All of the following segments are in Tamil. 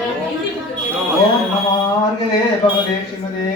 ओम नमार्गवे भगवते श्रीमते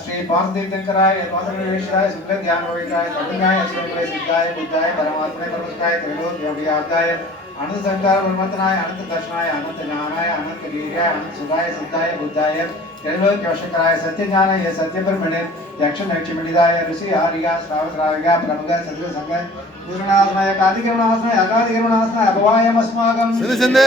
श्री पांचतीर्थंकराय पांचवेश्वराय शुक्ल ध्यान रोहिताय सन्याय श्रीमते सिद्धाय, बुद्धाय, परमात्मने नमस्कार त्रिलोक योगी आदाय அனந்த சங்கார பிரம்மத்தனாய அனந்த தர்ஷனாய அனந்த ஞானாய அனந்த வீரியாய அனந்த சுகாய சித்தாய புத்தாய திரிலோக் யோஷக்கராய சத்ய ஞானாய சத்ய பிரம்மணே யக்ஷ நக்ஷமிதாய ரிஷி ஆரியா ஸ்ராவஸ்ராவிகா பிரமுக சதுர சங்க பூரணாசனாய காதிகரணாசனாய அகாதிகரணாசனாய அபவாயமஸ்மாகம். சிந்து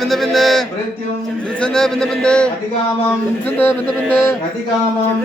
பிந்து பிந்து. பிரத்யும் சிந்து பிந்து பிந்து. அதிகாமம். சிந்து பிந்து பிந்து. அதிகாமம்.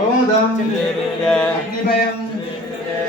மோதம் அக்னிபயம்.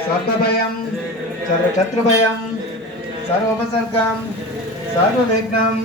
சர்ப்பபயம். சர்வசத்ருபயம். சர்வோபசர்க்கம் சர்வவிக்னம்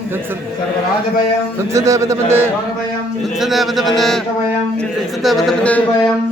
சர்வராஜபயம் சிந்து பிந்து பிந்து சர்வபயம் சிந்து பிந்து பிந்து பயம் சிந்து பிந்து பிந்து பயம்